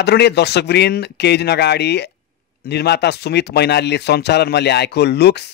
आदरणीय दर्शकवृन्द केही दिन अगाडि निर्माता सुमित मैनालीले सञ्चालनमा ल्याएको लुक्स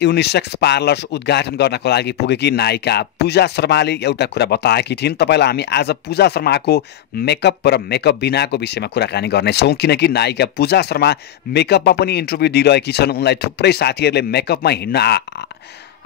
युनिसेक्स पार्लर्स उद्घाटन गर्नको लागि पुगेकी नायिका पूजा शर्माले एउटा कुरा बताएकी थिइन्। तपाईँलाई हामी आज पूजा शर्माको मेकअप र मेकअप बिनाको विषयमा कुराकानी गर्नेछौँ किनकि नायिका पूजा शर्मा मेकअपमा पनि इन्टरभ्यू दिइरहेकी छन्। उनलाई थुप्रै साथीहरूले मेकअपमा हिँड्न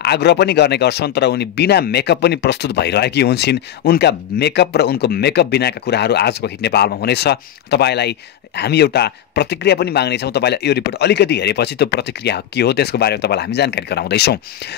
आग्रह पनि गर्ने गर्छन् तर उनी बिना मेकअप पनि प्रस्तुत भइरहेकी हुन्छन्। उनका मेकअप र उनको मेकअप बिनाका कुराहरू आजको हिट नेपालमा हुनेछ। तपाईँलाई हामी एउटा प्रतिक्रिया पनि माग्नेछौँ। तपाईँलाई यो रिपोर्ट अलिकति हेरेपछि त्यो प्रतिक्रिया के हो त्यसको बारेमा तपाईँलाई हामी जानकारी गराउँदैछौँ।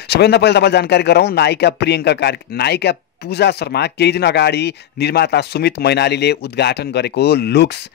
सबैभन्दा पहिला तपाईँलाई जानकारी गराउँ नायिका प्रियङ्का कार्य नायिका पूजा शर्मा केही दिन अगाडि निर्माता सुमित मैनालीले उद्घाटन गरेको लुक्स।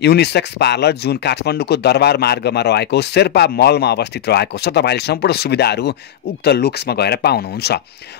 युनिसेक्स पार्लर जुन काठमाडौँको दरबार मार्गमा रहेको शेर्पा मलमा अवस्थित रहेको छ तपाईँले सम्पूर्ण सुविधाहरू उक्त लुक्समा गएर पाउनुहुन्छ।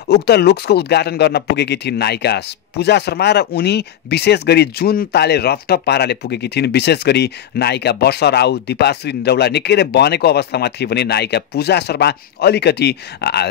उक्त लुक्सको उद्घाटन गर्न पुगेकी थिइन् नायिका पूजा शर्मा र उनी विशेष गरी जुन ताले रफटप पाराले पुगेकी थिइन् विशेष गरी नायिका वर्षा राउ दिपाश्री निरौला निकै नै बनेको अवस्थामा थिए भने नायिका पूजा शर्मा अलिकति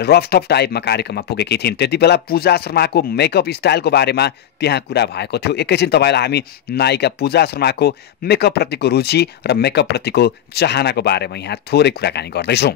रफटप टाइपमा कार्यक्रममा पुगेकी थिइन्। त्यति बेला पूजा शर्माको मेकअप स्टाइलको बारेमा त्यहाँ कुरा भएको थियो। एकैछिन तपाईँलाई हामी नायिका पूजा शर्माको मेकअपप्रतिको रुचि र मेकअपप्रतिको चाहनाको बारेमा यहाँ थोरै कुराकानी गर्दैछौँ।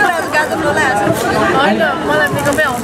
मलाई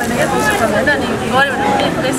आउँदैन क्या होइन अनि भने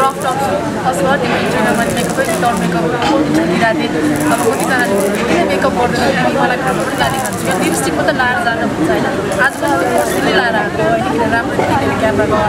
रफ कसो हिँड्छु मैले मेकअपै किनकि मलाई पनि लिपस्टिक मात्रै लाएर होइन त्यो राम्रो क्यामेराको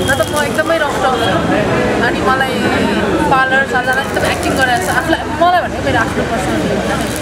र त म एकदमै रफ अनि मलाई पार्लर एकदम एक्टिङ मलाई भनेको मेरो आफ्नो पर्सनल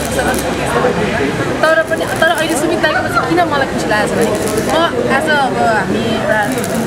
तर पनि तर अहिले सुमित चाहिँ किन मलाई खुसी लागेको छ भने म एज अब हामी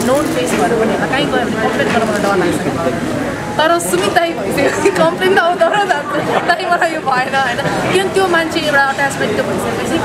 नोन फेस भएर पनि होला कहीँ गयो भने कम्प्लेन गर्न डर लाग्छ तर सुमित दाई भइसक्यो कम्प्लेन त आउँदो जान्छ मलाई यो भएन होइन किन त्यो मान्छे एउटा अट्याचमेन्ट त्यो भइसकेपछि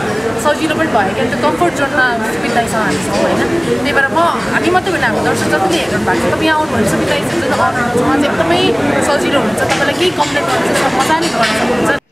सजिलो पनि भयो क्या त्यो कम्फर्ट जोनमा सुमित दाईसँग हामी छौँ होइन त्यही भएर म हामी मात्रै होइन हाम्रो दर्शक जतिले हेर्नु भएको छ तपाईँ यहाँ आउनु भने सुमित दाई जुन अनर हुन्छ उहाँ चाहिँ एकदमै सजिलो हुन्छ तपाईँलाई केही कम्प्लेन गर्नु मजाले गर्न सक्नुहुन्छ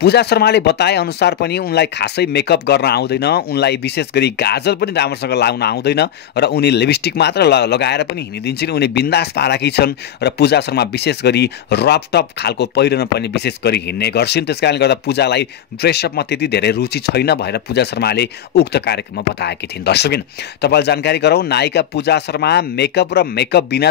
पूजा शर्माले बताए अनुसार पनि उनलाई खासै मेकअप गर्न आउँदैन उनलाई विशेष गरी गाजल पनि राम्रोसँग लाउन आउँदैन र उनी लिपस्टिक मात्र लगाएर पनि हिँडिदिन्छन्। उनी बिन्दास पाराकी छन् र पूजा शर्मा विशेष गरी रपटप खालको पहिरन पनि विशेष गरी हिँड्ने गर्छिन्। त्यस कारणले गर्दा पूजालाई ड्रेसअपमा त्यति धेरै रुचि छैन भएर पूजा शर्माले उक्त कार्यक्रममा बताएकी थिइन्। दर्शकबिन तपाईँलाई जानकारी गराउँ नायिका पूजा शर्मा मेकअप र मेकअप बिना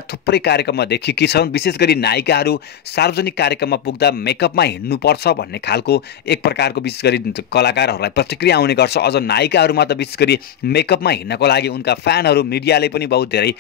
थुप्रै कार्यक्रममा देखिएकी छन्। विशेष गरी नायिकाहरू सार्वजनिक कार्यक्रममा पुग्दा मेकअपमा हिँड्नुपर्छ भन्ने खालको एक प्रकारको विशेष गरी कलाकारहरूलाई प्रतिक्रिया आउने गर्छ। अझ नायिकाहरूमा त विशेष गरी मेकअपमा हिँड्नको लागि उनका फ्यानहरू मिडियाले पनि बहुत धेरै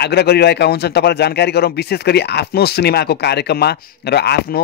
आग्रह गरिरहेका हुन्छन्। तपाईँलाई जानकारी गरौँ विशेष गरी आफ्नो सिनेमाको कार्यक्रममा र आफ्नो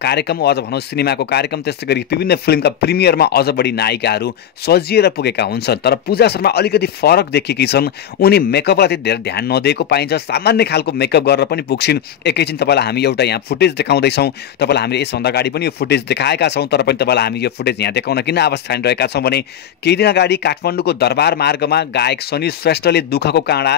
कार्यक्रम अझ भनौँ सिनेमाको कार्यक्रम त्यस्तै गरी विभिन्न फिल्मका प्रिमियरमा अझ बढी नायिकाहरू सजिएर पुगेका हुन्छन्। तर पूजा शर्मा अलिकति फरक देखेकी छन्। उनी मेकअपलाई त्यति धेरै ध्यान नदिएको पाइन्छ। सामान्य खालको मेकअप गरेर पनि पुग्छिन्। एकैछिन तपाईँलाई हामी एउटा यहाँ फुटेज देखाउँदैछौँ। तपाईँलाई हामीले यसभन्दा अगाडि पनि यो फुटेज देखाएका छौँ तर पनि तपाईँलाई हामी यो फुटेज यहाँ देखाउन किन अवस्था रहेका छौँ भने केही दिन अगाडि काठमाडौँको दरबार मार्गमा गायक सनी श्रेष्ठले दुःखको काँडा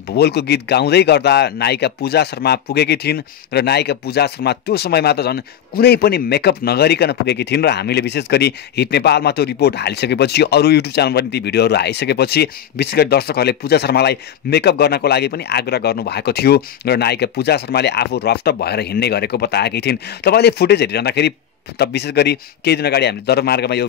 भोलको गीत गाउँदै गर्दा नायिका पूजा शर्मा पुगेकी थिइन् र नायिका पूजा शर्मा त्यो समयमा त झन् कुनै पनि मेकअप नगरिकन पुगेकी थिइन् र हामीले विशेष गरी हिट नेपालमा त्यो रिपोर्ट हालिसकेपछि अरू युट्युब च्यानलमा पनि ती भिडियोहरू आइसकेपछि विशेष गरी दर्शकहरूले पूजा शर्मालाई मेकअप गर्नको लागि पनि आग्रह गर्नुभएको थियो र नायिका पूजा शर्माले आफू रफटप भएर हिँड्ने गरेको बताएकी थिइन्। तपाईँले फुटेज हेरिरहँदाखेरि त विशेष गरी केही दिन अगाडि हामीले दरमार्गमा यो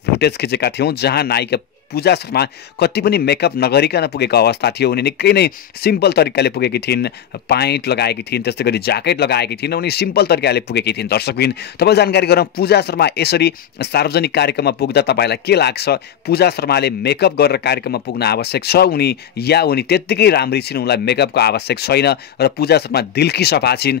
फुटेज खिचेका थियौँ जहाँ नायिका पूजा शर्मा कति पनि मेकअप नगरिकन पुगेको अवस्था थियो। उनी निकै नै सिम्पल तरिकाले पुगेकी थिइन् पाइन्ट लगाएकी थिइन् त्यस्तै गरी ज्याकेट लगाएकी थिइन् उनी सिम्पल तरिकाले पुगेकी थिइन्। दर्शकबिन तपाईँ जानकारी गरौँ पूजा शर्मा यसरी सार्वजनिक कार्यक्रममा पुग्दा तपाईँलाई के लाग्छ? पूजा शर्माले मेकअप गरेर कार्यक्रममा पुग्न आवश्यक छ उनी या उनी त्यत्तिकै राम्री छिन् उनलाई मेकअपको आवश्यक छैन? र पूजा शर्मा दिलकी सफा छिन्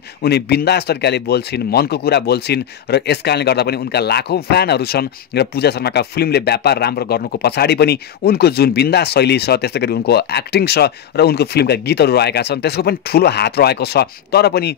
उनी बिन्दास तरिकाले बोल्छिन् मनको कुरा बोल्छिन् र यस गर्दा पनि उनका लाखौँ फ्यानहरू छन् र पूजा शर्माका फिल्मले व्यापार राम्रो गर्नुको पछाडि पनि उनको जुन बिन्दास शैली छ त्यस्तै गरी उनको एक्टिङ छ र उनको फिल्मका गीतहरू रहेका छन् त्यसको पनि ठुलो हात रहेको छ। तर पनि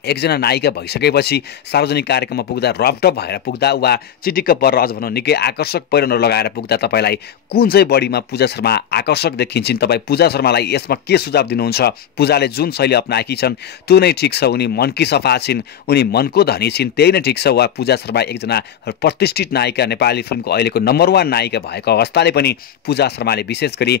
एकजना नायिका भइसकेपछि सार्वजनिक कार्यक्रममा पुग्दा रपटप भएर पुग्दा वा चिटिक्क परेर अझ भनौँ निकै आकर्षक पहिरनहरू लगाएर पुग्दा तपाईँलाई कुन चाहिँ बढीमा पूजा शर्मा आकर्षक देखिन्छन्? तपाईँ पूजा शर्मालाई यसमा के सुझाव दिनुहुन्छ? पूजाले जुन शैली अप्नाएकी छन् त्यो नै ठिक छ? उनी मनकी सफा छिन् उनी मनको धनी छिन् त्यही नै ठिक छ? वा पूजा शर्मा एकजना प्रतिष्ठित नायिका नेपाली फिल्मको अहिलेको नम्बर वान नायिका भएको अवस्थाले पनि पूजा शर्माले विशेष गरी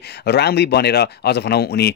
राम्री बनेर अझ भनौँ उनी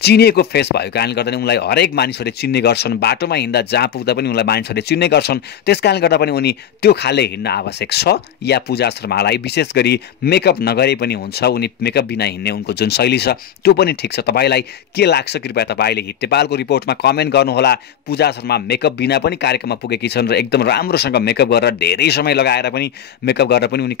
चिनिएको फेस भएको कारणले गर्दा उनलाई हरेक मानिसहरूले चिन्ने गर्छन् बाटोमा हिँड्दा जहाँ पुग्दा पनि उनलाई मानिसहरूले चिन्ने गर्छन्। त्यस कारणले गर्दा पनि उनी त्यो खाले हिँड्न आवश्यक छ। या पूजा शर्मालाई विशेष गरी मेकअप नगरे पनि हुन्छ उनी मेकअप बिना हिँड्ने उनको जुन शैली छ त्यो पनि ठिक छ। तपाईँलाई के लाग्छ कृपया तपाईँले हिट नेपालको रिपोर्टमा कमेन्ट गर्नुहोला। पूजा शर्मा मेकअप बिना पनि कार्यक्रममा पुगेकी छन् र एकदम राम्रोसँग मेकअप गरेर धेरै समय लगाएर पनि मेकअप गरेर पनि उनी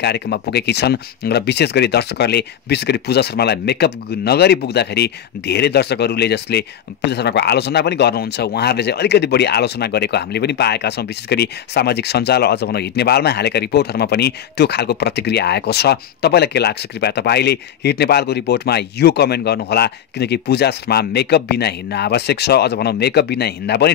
कार्यक्रममा पुगेकी छन्। र विशेष गरी दर्शकहरूले विशेष गरी पूजा शर्मालाई मेकअप नगरी पुग्दाखेरि धेरै दर्शकहरूले जसले पूजा शर्माको आलोचना पनि गर्नुहुन्छ उहाँहरूले चाहिँ अलिकति बढी आलोचना गरेको हामीले पनि पाएका छौँ। विशेष गरी सामाजिक सञ्जाल अझ भनौँ हिट नेपालमा हालेका रिपोर्टहरूमा पनि त्यो खालको प्रतिक्रिया आएको छ। तपाईँलाई के लाग्छ? कृपया तपाईँले हिट नेपालको रिपोर्टमा यो कमेन्ट गर्नुहोला किनकि पूजा शर्मा मेकअप बिना हिँड्न आवश्यक छ अझ भनौँ मेकअप बिना हिँड्दा पनि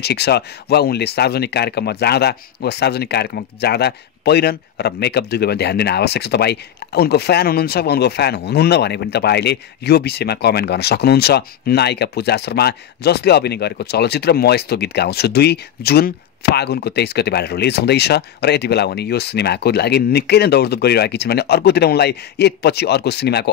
ठिक छ वा उनले सार्वजनिक कार्यक्रममा जाँदा वा सार्वजनिक कार्यक्रममा जाँदा पहिरन र मेकअप दुवैमा ध्यान दिन आवश्यक छ तपाईँ। उनको फ्यान हुनुहुन्छ वा उनको फ्यान हुनुहुन्न भने पनि तपाईँले यो विषयमा कमेन्ट गर्न सक्नुहुन्छ। नायिका पूजा शर्मा जसले अभिनय गरेको चलचित्र म यस्तो गीत गाउँछु। दुई जुन फागुनको तेइस गतिबाट रिलिज हुँदैछ र यति बेला उनी यो सिनेमाको लागि निकै नै दौडधुप गरिरहेकी छिन् भने अर्कोतिर उनलाई एकपछि अर्को सिनेमाको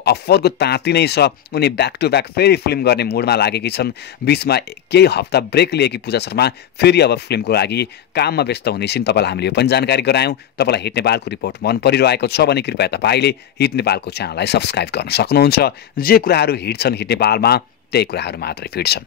अफरको ताँती नै छ। उनी ब्याक टु ब्याक फेरि फिल्म गर्ने मुडमा लागेकी छन्। बिचमा केही हप्ता ब्रेक लिएकी पूजा शर्मा फेरि अब फिल्मको लागि काममा व्यस्त हुनेछिन्। तपाईँलाई हामीले यो पनि जानकारी गरायौँ। तपाईँलाई हिट नेपालको रिपोर्ट मन परिरहेको छ भने कृपया तपाईँले हिट नेपालको च्यानललाई सब्सक्राइब गर्न सक्नुहुन्छ। जे कुराहरू हिट छन् हिट नेपालमा त्यही कुराहरू मात्रै फिट्छन्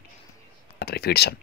मात्रै फिट्छन्